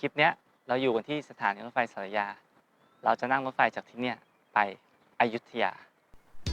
คลิปเนี้ยเราอยู่กันที่สถานีรถไฟสารยา เราจะนั่งรถไฟจากที่เนี่ยไปอยุธยา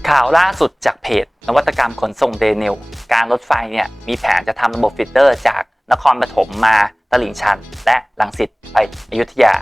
ข่าวล่าสุดจากเพจ นวัตกรรมขนส่งเดนิลการรถไฟเนี่ยมีแผนจะทำระบบฟิลเตอร์ จากนครปฐมมาตลิ่งชัน และลังสิตไปอยุธยา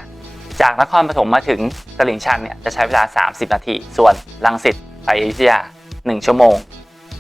จากนครปฐมมาถึงตลิ่งชันเนี่ยจะใช้เวลา 30 นาที ส่วนลังสิตไปอยุธยา 1 ชั่วโมง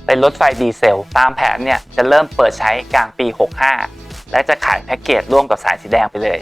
เป็นรถไฟดีเซล ตามแผนเนี่ยจะเริ่มเปิดใช้กลางปี 65 และจะขายแพ็กเกจร่วมกับสายสีแดงไปเลย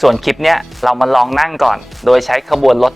ส่วนคลิปเนี้ยเรามาลองนั่งก่อน โดยใช้ขบวนรถ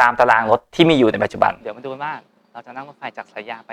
ตามตารางรถที่มีอยู่ในปัจจุบัน เดี๋ยวมาดูว่าเราจะนั่งรถไฟจากสารยาไป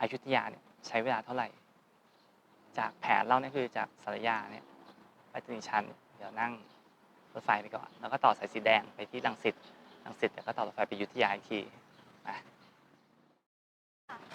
อยุธยาเนี่ยใช้เวลาเท่าไหร่ จากแผนเราเนี่ยคือจากสารยาเนี่ยไปตลิ่งชันเดี๋ยวนั่งรถไฟไปก่อน แล้วก็ต่อสายสีแดงไปที่ลังสิตลังสิตเดี๋ยวก็ต่อรถไฟไปอยุธยาอีกทีมา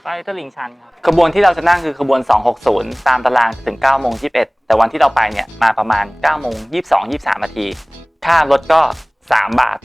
ไปตลิ่งชันครับขบวนที่เราจะนั่งคือขบวน 260 ตามตารางจะถึง9โมง21 แต่วันที่เราไปเนี่ยมาประมาณ9โมง22 23นาที ค่ารถก็ 3 บาท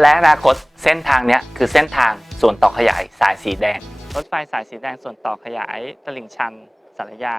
และอนาคตเส้นทางเนี้ยคือเส้นทางส่วนต่อขยายสายสีแดง รถไฟสายสีแดงส่วนต่อขยายตลิ่งชันสารยา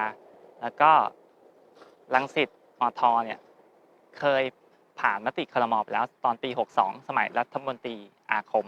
แล้วก็ลังสิตมอทอเนี่ยเคยผ่านมติครมไปแล้วตอนปี 62 สมัยรัฐมนตรีอาคม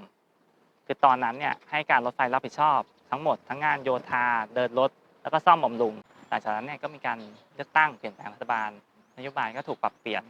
คือตอนนั้นเนี่ยให้การรถไฟรับผิดชอบ ทั้งหมดทั้งงานโยธาเดินรถ แล้วก็ซ่อมบำรุงหลังจากนั้นเนี่ยก็มีการเลือกตั้งเปลี่ยนแปลงรัฐบาลนโยบายก็ถูกปรับเปลี่ยน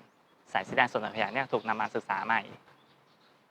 สายสีแดงส่วนต่อขยายเนี่ยถูกนำมาศึกษาใหม่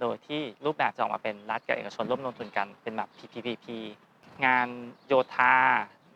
โดยที่รูปแบบจะออกมาเป็นรัฐกับเอกชนร่วมลงทุนกันเป็นแบบ PPP งานโยธา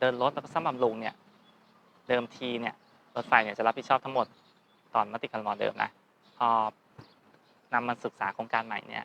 เดินรถแล้วก็ซ่อมบำรุงเนี่ยเดิมทีเนี่ยรถไฟเนี่ยจะรับผิดชอบทั้งหมดตอนมติครมเดิมนะพอนำมาศึกษาโครงการใหม่เนี่ย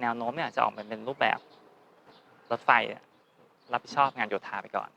แนวโน้มเนี่ยจะออกมาเป็นรูปแบบ รถไฟเนี่ยรับผิดชอบงานโยธาไปก่อน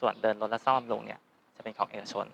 ส่วนเดินรถและซ่อมบำรุงเนี่ยจะเป็นของเอกชน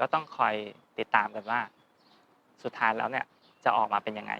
ก็ต้องคอยติดตามกันว่า สุดท้ายแล้วเนี่ยจะออกมาเป็นยังไง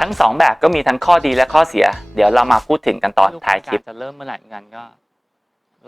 ทั้งสองแบบก็มีทั้งข้อดีและข้อเสีย เดี๋ยวเรามาพูดถึงกันตอนท้ายคลิปจะเริ่มเมื่อไหร่เหมือนกันก็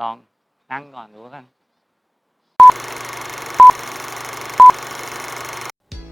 ลองนั่งก่อนดูแล้วกัน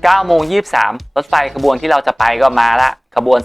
9โมง23 รถไฟขบวนที่เราจะไปก็มาละ ขบวน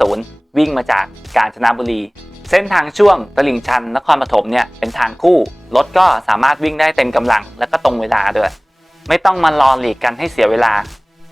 260 วิ่งมาจากกาญจนบุรี เส้นทางช่วงตลิ่งชันนครปฐมเนี่ยเป็นทางคู่ รถก็สามารถวิ่งได้เต็มกำลัง และก็ตรงเวลาด้วย ไม่ต้องมารอหลีกกันให้เสียเวลา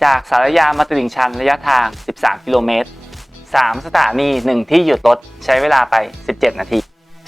จากสารยามาตลิ่งชันระยะทาง 13 กิโลเมตร 3 สถานี 1 ที่หยุดรถใช้เวลาไป 17 นาที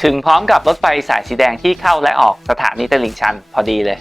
ถึงพร้อมกับรถไฟสายสีแดงที่เข้าและออกสถานีตลิ่งชันพอดีเลย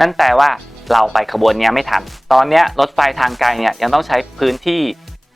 นั่นแปลว่าเราไปขบวนนี้ไม่ทัน ตอนนี้รถไฟทางไกลเนี่ยยังต้องใช้พื้นที่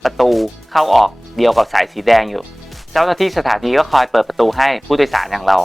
ประตูเข้าออก เดียวกับสายสีแดงอยู่ เจ้าหน้าที่สถานีก็คอยเปิดประตูให้ผู้โดยสารอย่างเรา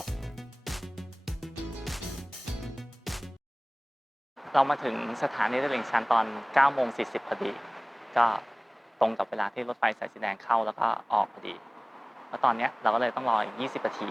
เรามาถึงสถานีตลิ่งชันตอน9โมง40พอดี ก็ตรงกับเวลาที่รถไฟสายสีแดงเข้าแล้วก็ออกพอดี แล้วตอนนี้เราก็เลยต้องรออีก 20นาที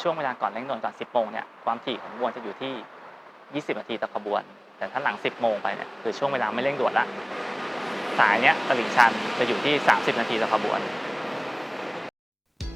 ช่วงเวลาก่อนเร่งด่วนก่อน 10โมงเนี่ยความถี่ของขบวนจะอยู่ที่ 20นาทีต่อขบวน แต่ถ้าหลัง 10โมงไปเนี่ยคือช่วงเวลาไม่เร่งด่วนละ สายเนี้ยตลิ่งชันจะอยู่ที่ 30 นาทีต่อขบวน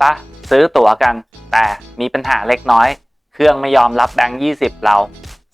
ปะซื้อตั๋วกัน แต่มีปัญหาเล็กน้อย เครื่องไม่ยอมรับแบงค์20 เรา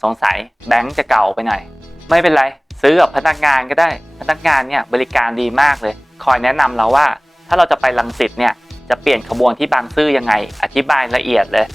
สงสัยแบงค์จะเก่าไปหน่อย ไม่เป็นไร ซื้อกับพนักงานก็ได้ พนักงานเนี่ยบริการดีมากเลย คอยแนะนำเราว่า ถ้าเราจะไปลังสิตเนี่ยจะเปลี่ยนขบวนที่บางซื่อยังไง อธิบายละเอียดเลย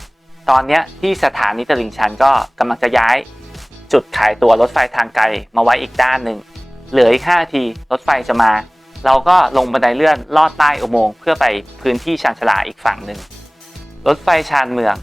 ตอนนี้ที่สถานีตลิ่งชันก็กำลังจะย้าย จุดขายตั๋วรถไฟทางไกลมาไว้อีกด้านหนึ่ง เหลืออีก5นาทีรถไฟจะมา เราก็ลงบันไดเลื่อนลอดใต้อุโมงค์เพื่อไปพื้นที่ชานชาลาอีกฝั่งหนึ่งรถไฟชานเมือง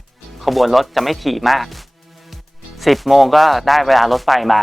ขบวนรถจะไม่ถี่มาก 10 โมงก็ได้เวลารถไฟมา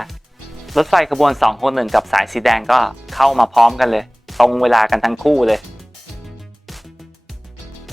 รถไฟขบวน2คนหนึ่งกับสายสีแดงก็เข้ามาพร้อมกันเลย ตรงเวลากันทั้งคู่เลย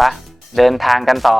ปะเดินทางกันต่อ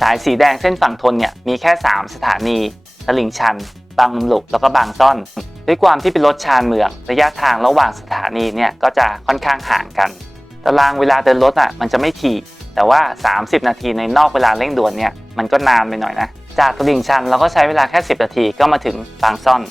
สายสีแดงเส้นฝั่งทนเนี่ยมีแค่ 3 สถานีตลิ่งชัน บางลุกแล้วก็บางซ่อน ด้วยความที่เป็นรถชานเมือง ระยะทางระหว่างสถานีเนี่ยก็จะค่อนข้างห่างกัน ตารางเวลาเดินรถอะมันจะไม่ถี่แต่ว่า 30 นาทีในนอกเวลาเร่งด่วนเนี่ยมันก็นานไปหน่อยนะ จากตลิ่งชันเราก็ใช้เวลาแค่ 10 นาทีก็มาถึงบางซ่อน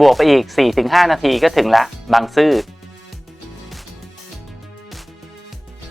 บวกไปอีก 4-5 นาทีก็ถึงละบางซื่อ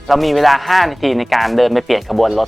เรามีเวลา 5 นาทีในการเดินไปเปลี่ยนขบวนรถ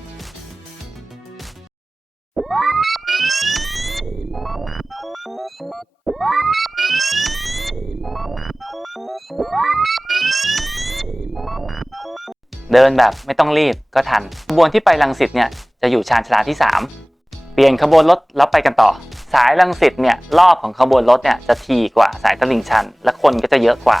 เดินแบบไม่ต้องรีบก็ทัน ขบวนที่ไปลังสิตเนี่ยจะอยู่ชานชาลาที่ 3 เปลี่ยนขบวนรถแล้วไปกันต่อ สายลังสิตเนี่ยรอบของขบวนรถเนี่ยจะทีกว่าสายตลิ่งชัน และคนก็จะเยอะกว่า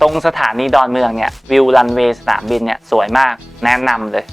ตรงสถานีดอนเมืองเนี่ยวิวรันเวย์สนามบินเนี่ยสวยมากแนะนำเลย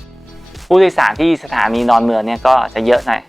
ผู้โดยสารที่สถานีดอนเมืองเนี่ยก็จะเยอะหน่อย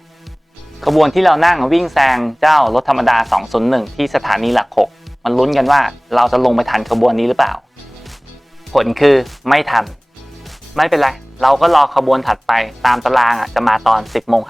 ขบวนที่เรานั่งวิ่งแซงเจ้ารถธรรมดา 201 ที่สถานีหลัก 6 มันลุ้นกันว่าเราจะลงไปทันขบวนนี้หรือเปล่า ผลคือไม่ทัน ไม่เป็นไร เราก็รอขบวนถัดไปตามตารางอะจะมาตอน 10โมง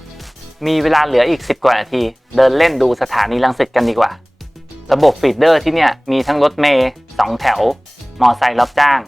58 มีเวลาเหลืออีก 10 กว่านาที เดินเล่นดูสถานีลังสิตกันดีกว่า ระบบฟีดเดอร์ที่เนี่ยมีทั้งรถเมย์สองแถว มอไซค์รับจ้าง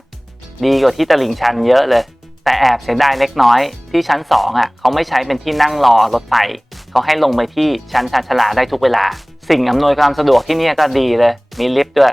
ดีกว่าที่ตลิ่งชันเยอะเลย แต่แอบเสียดายเล็กน้อยที่ชั้น 2อะเขาไม่ใช้เป็นที่นั่งรอรถไฟเขาให้ลงไปที่ชั้นชานชาลาได้ทุกเวลา สิ่งอำนวยความสะดวกที่นี่ก็ดีเลย มีลิฟต์ด้วย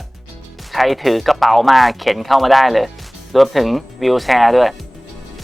ใครถือกระเป๋ามาเข็นเข้ามาได้เลย รวมถึงวิวแชร์ด้วย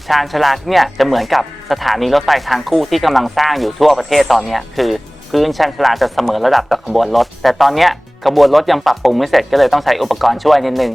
ชานชาลาที่เนี่ยจะเหมือนกับสถานีรถไฟทางคู่ที่กำลังสร้างอยู่ทั่วประเทศตอนนี้คือพื้นชานชาลาจะเสมอระดับกับขบวนรถ แต่ตอนนี้ขบวนรถยังปรับปรุงไม่เสร็จก็เลยต้องใช้อุปกรณ์ช่วยนิดนึง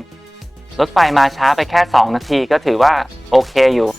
รถไฟมาช้าไปแค่ 2 นาทีก็ถือว่าโอเคอยู่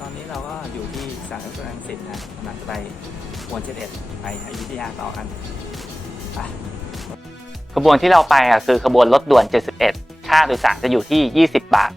ตอนนี้เราก็อยู่ที่สถานสุรังสิตนะกำลังจะไปขบวน71ไปอยุธยาต่อกันไปขบวนที่เราไปอะคือขบวนรถด่วน 71 ค่าโดยสารจะอยู่ที่ 20 บาท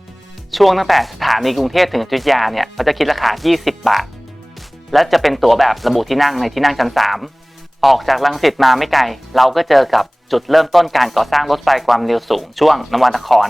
ช่วงตั้งแต่สถานีกรุงเทพถึงอยุธยาเนี่ยเขาจะคิดราคา 20 บาท และจะเป็นตั๋วแบบระบุที่นั่งในที่นั่งชั้น 3 ออกจากลังสิตมาไม่ไกล เราก็เจอกับจุดเริ่มต้นการก่อสร้างรถไฟความเร็วสูงช่วงนวนคร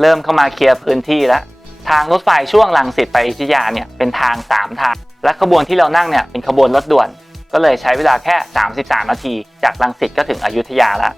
เริ่มเข้ามาเคลียร์พื้นที่แล้วทางรถไฟช่วงลังสิตไปอยุธยาเนี่ยเป็นทาง 3 ทาง และขบวนที่เรานั่งเนี่ยเป็นขบวนรถด่วน ก็เลยใช้เวลาแค่ 33 นาที จากลังสิตก็ถึงอยุธยาแล้ว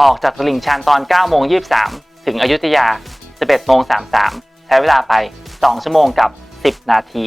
ออกจากตลิ่งชันตอน 9 โมง 23 ถึงอยุธยา 11 โมง 33 ใช้เวลาไป 2 ชั่วโมงกับ 10 นาที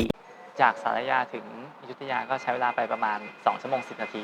จากสารยาถึงอยุธยาก็ใช้เวลาไปประมาณ 2 ชั่วโมง 10 นาที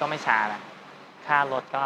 ก็ไม่ช้านะ ค่ารถก็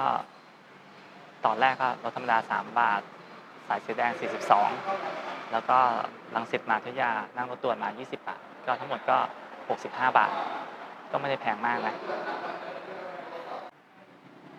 ตอนแรกก็รถธรรมดา 3 บาท สายสีแดง 42 แล้วก็ลังสิตมาอยุธยานั่งรถด่วนมา 20 บาท ก็ทั้งหมดก็ 65 บาท ก็ไม่ได้แพงมากนะ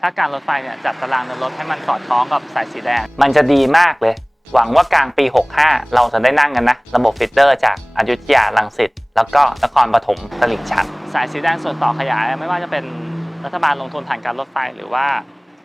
ถ้าการรถไฟเนี่ยจัดตารางเดินรถให้มันสอดคล้องกับสายสีแดง มันจะดีมากเลย หวังว่ากลางปี 65 เราจะได้นั่งกันนะ ระบบฟิลเตอร์จากอายุทยาลังสิตแล้วก็นครปฐมตลิ่งชัน สายสีแดงส่วนต่อขยายไม่ว่าจะเป็น รัฐบาลลงทุนผ่านการรถไฟ หรือว่า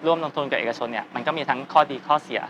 ร่วมลงทุนกับเอกชนเนี่ยมันก็มีทั้งข้อดีข้อเสีย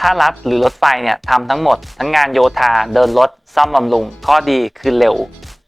ถ้ารัฐหรือรถไฟเนี่ยทำทั้งหมด ทั้งงานโยธาเดินรถซ่อมบำรุง ข้อดีคือเร็ว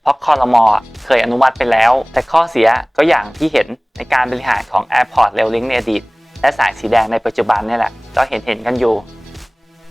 เพราะคอรมอเคยอนุมัติไปแล้ว แต่ข้อเสียก็อย่างที่เห็นในการบริหารของ Airport Rail Link ในอดีต และสายสีแดงในปัจจุบันนี่แหละก็เห็นเห็นกันอยู่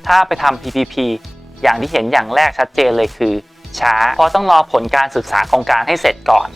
ถ้าไปทำ PPP อย่างที่เห็นอย่างแรกชัดเจนเลยคือ ช้าเพราะต้องรอผลการศึกษาโครงการให้เสร็จก่อน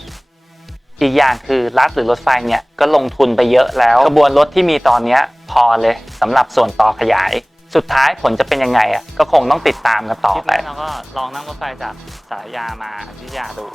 อีกอย่างคือรัฐหรือรถไฟเนี่ยก็ลงทุนไปเยอะแล้วกระบวนรถที่มีตอนเนี้ยพอเลยสำหรับส่วนต่อขยาย สุดท้ายผลจะเป็นยังไงอะก็คงต้องติดตามกันต่อไปเราก็ลองนั่งรถไฟจากสายยามาอยุธยาดู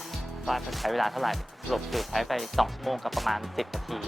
ว่าจะใช้เวลาเท่าไหร่สรุปคือใช้ไป2ชั่วโมงกับประมาณ 10นาที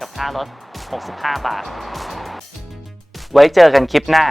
กับค่ารถ 65 บาท ไว้เจอกันคลิปหน้า